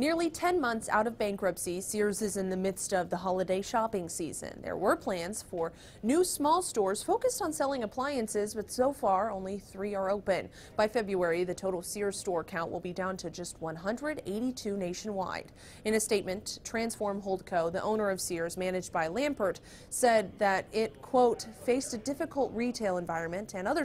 Nearly 10 months out of bankruptcy, Sears is in the midst of the holiday shopping season. There were plans for new small stores focused on selling appliances, but so far only three are open. By February, the total Sears store count will be down to just 182 nationwide. In a statement, Transform Holdco, the owner of Sears, managed by Lampert, said that it, quote, faced a difficult retail environment and other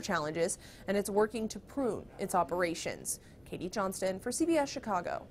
challenges, and it's working to prune its operations. Katie Johnston for CBS Chicago.